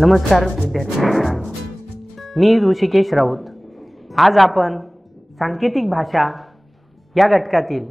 नमस्कार विद्यार्थी मित्रांनो. मी ऋषिकेश राऊत. आज आपण सांकेतिक भाषा या घटकातील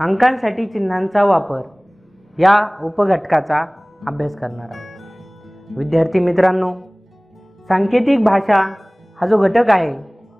अंकांसाठी चिन्हांचा वापर या उपघटकाचा अभ्यास करणार आहोत. विद्यार्थी मित्रांनो सांकेतिक भाषा हा जो घटक आहे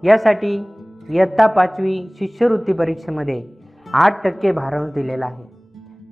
यासाठी इयत्ता पाचवी शिष्यवृत्ती परीक्षेमध्ये आठ टक्के भारांश दिलेला आहे.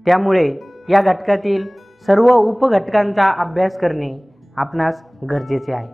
त्यामुळे या घटकातील सर्व उपघटकांचा अभ्यास करणे आपणास गरजेचे आहे.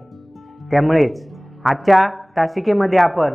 त्यामुळेच आजच्या तासिकेमध्ये आपण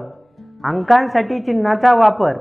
अंकांसाठी चिन्हाचा वापर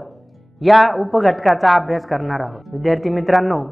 या उपघटकाचा अभ्यास करणार आहोत. विद्यार्थी मित्रांनो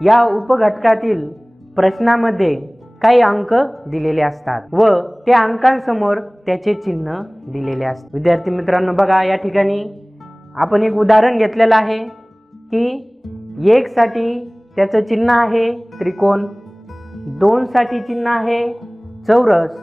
या उपघटकातील प्रश्नामध्ये काही अंक दिलेले असतात व त्या अंकांसमोर त्याचे चिन्ह दिलेले असतात. विद्यार्थी मित्रांनो बघा या ठिकाणी आपण एक उदाहरण घेतलेलं आहे की एकसाठी त्याचं चिन्ह आहे त्रिकोण दोन साठी चिन्ह आहे चौरस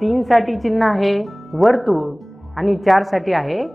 तीनसाठी चिन्ह आहे वर्तुळ आणि चारसाठी आहे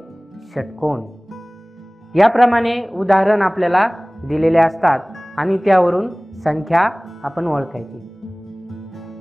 षटकोन. याप्रमाणे उदाहरण आपल्याला दिलेले असतात आणि त्यावरून संख्या आपण ओळखायची.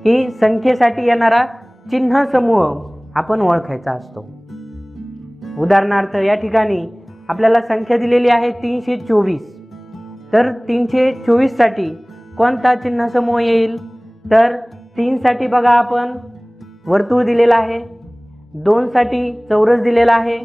ही संख्येसाठी येणारा चिन्ह समूह आपण ओळखायचा असतो. उदाहरणार्थ या ठिकाणी आपल्याला संख्या दिलेली आहे तीनशे चोवीस. तर तीनशे चोवीससाठी कोणता चिन्ह समूह येईल? तर तीनसाठी बघा आपण. वर्तुळ दिलेला आहे. दोनसाठी चौरस दिलेला आहे.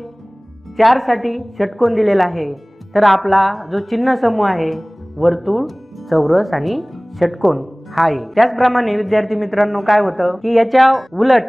चारसाठी षटकोन दिलेला आहे. तर आपला जो चिन्ह समूह आहे वर्तुळ चौरस आणि षटकोन हा आहे त्याचप्रमाणे विद्यार्थी मित्रांनो काय होतं की याच्या उलट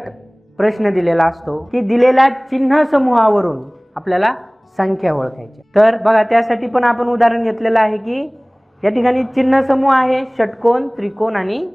प्रश्न दिलेला असतो की दिलेल्या चिन्ह समूहावरून आपल्याला संख्या ओळखायची. तर बघा त्यासाठी पण आपण उदाहरण घेतलेलं आहे की या ठिकाणी चिन्ह समूह आहे षटकोन त्रिकोण आणि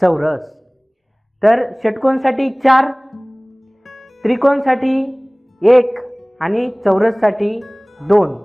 चौरस. तर षटकोनसाठी चार त्रिकोणसाठी एक आणि चौरससाठी दोन.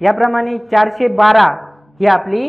याप्रमाणे चारशे बारा ही आपली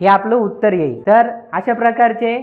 हे आपलं उत्तर येईल. तर अशा प्रकारचे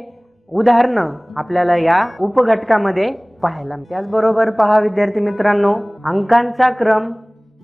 उदाहरणं आपल्याला या उपघटकामध्ये पाहायला त्याचबरोबर पहा विद्यार्थी मित्रांनो अंकांचा क्रम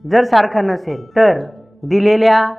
जर सारखा नसेल तर दिलेल्या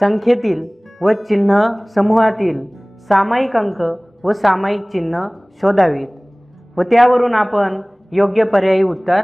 संख्येतील व चिन्ह समूहातील सामायिक अंक व सामायिक चिन्ह शोधावीत व त्यावरून आपण योग्य पर्यायी उत्तर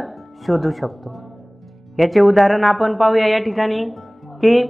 शोधू शकतो. याचे उदाहरण आपण पाहूया या ठिकाणी की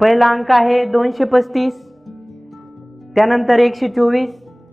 पहिला अंक आहे दोनशे पस्तीस त्यानंतर एकशे चोवीस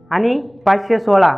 आणि पाचशे सोळा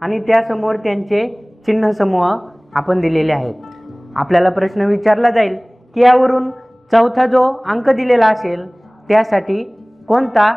आणि त्यासमोर त्यांचे चिन्ह समूह आपण दिलेले आहेत. आपल्याला प्रश्न विचारला जाईल की यावरून चौथा जो अंक दिलेला असेल त्यासाठी कोणता?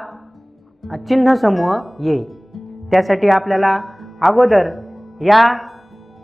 चिन्ह समूह येईल त्यासाठी आपल्याला अगोदर या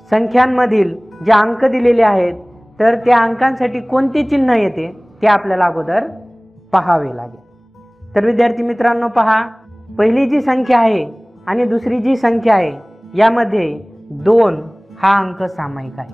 संख्यांमधील जे अंक दिलेले आहेत तर त्या अंकांसाठी कोणते चिन्ह येते ते आपल्याला अगोदर पाहावे लागेल. तर विद्यार्थी मित्रांनो पहा. पहिली जी संख्या आहे आणि दुसरी जी संख्या आहे यामध्ये दोन हा अंक सामायिक आहे.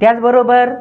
त्याचबरोबर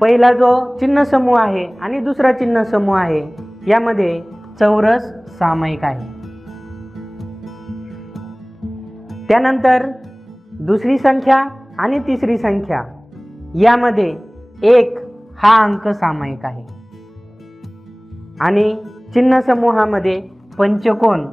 पहिला जो चिन्ह समूह आहे आणि दुसरा चिन्ह समूह आहे यामध्ये चौरस सामायिक आहे. त्यानंतर दुसरी संख्या आणि तिसरी संख्या यामध्ये एक हा अंक सामायिक आहे. आणि चिन्ह समूहामध्ये पंचकोन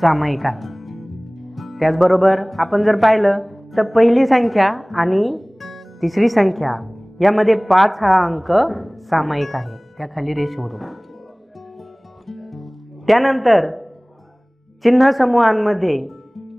सामायिक आहे. त्याचबरोबर आपण जर पाहिलं तर पहिली संख्या आणि तिसरी संख्या यामध्ये पाच हा अंक सामायिक आहे. त्याखाली रेषवरून त्यानंतर चिन्ह समूहांमध्ये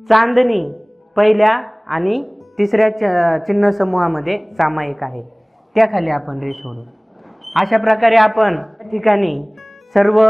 चांदणी पहिल्या आणि तिसऱ्या च चिन्ह समूहामध्ये सामायिक आहे. त्याखाली आपण रेषवरून अशा प्रकारे आपण ठिकाणी सर्व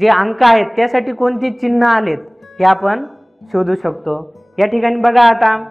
जे अंक आहेत त्यासाठी कोणती चिन्ह आलेत हे आपण शोधू शकतो. या ठिकाणी बघा आता.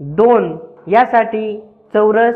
दोन यासाठी चौरस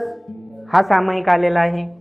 हा सामायिक आलेला आहे.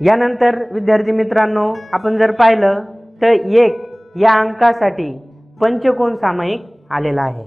यानंतर विद्यार्थी मित्रांनो आपण जर पाहिलं तर एक या अंकासाठी पंचकोन सामायिक आलेला आहे.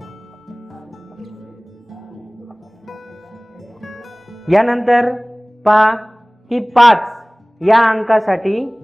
यानंतर पहा की पाच या अंकासाठी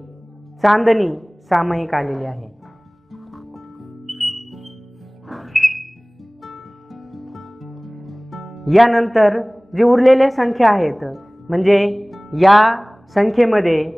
चांदणी सामायिक आलेली आहे. यानंतर जे उरलेल्या संख्या आहेत म्हणजे या संख्येमध्ये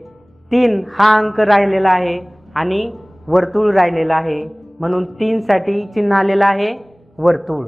तीन हा अंक राहिलेला आहे आणि वर्तुळ राहिलेला आहे. म्हणून तीनसाठी चिन्ह आलेलं आहे वर्तुळ.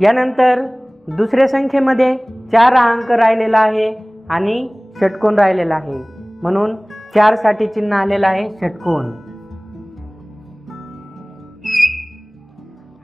यानंतर दुसऱ्या संख्येमध्ये चार हा अंक राहिलेला आहे आणि षटकोन राहिलेला आहे. म्हणून चारसाठी चिन्ह आलेलं आहे षटकोन.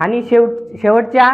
आणि शेवट शेवटच्या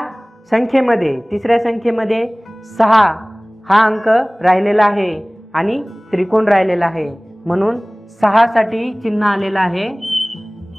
संख्येमध्ये तिसऱ्या संख्येमध्ये सहा हा अंक राहिलेला आहे आणि त्रिकोण राहिलेला आहे. म्हणून सहासाठी चिन्ह आलेलं आहे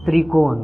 त्रिकोण.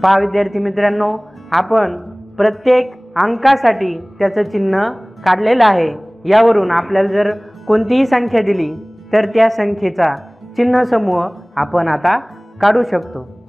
पहा विद्यार्थी मित्रांनो आपण प्रत्येक अंकासाठी त्याचं चिन्ह काढलेलं आहे. यावरून आपल्याला जर कोणतीही संख्या दिली तर त्या संख्येचा चिन्ह समूह आपण आता काढू शकतो.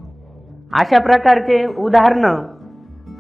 अशा प्रकारचे उदाहरणं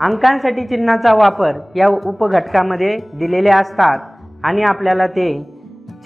अंकांसाठी चिन्हाचा वापर या उपघटकामध्ये दिलेले असतात आणि आपल्याला ते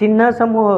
चिन्ह समूह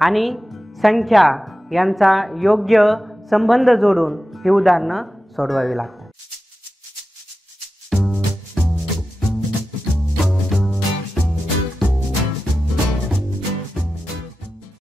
आणि संख्या यांचा योग्य संबंध जोडून ही उदाहरणं सोडवावी लागतात.